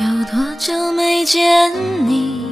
有多久没见你？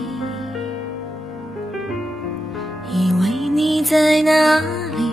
以为你在哪里？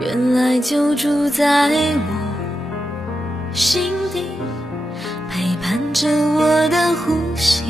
原来就住在我心底，陪伴着我的呼吸。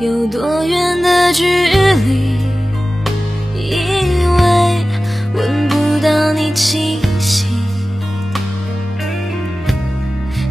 有多远的距离？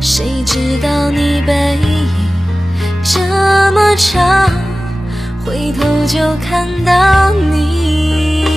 谁知道你背影这么长，回头就看到你。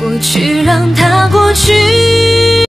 过去让它过去，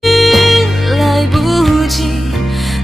来不及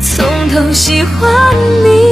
从头喜欢你。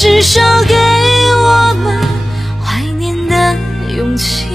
至少给我们怀念的勇气，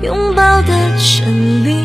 拥抱的权利，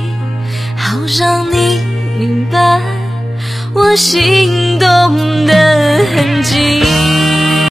好让你明白我心动。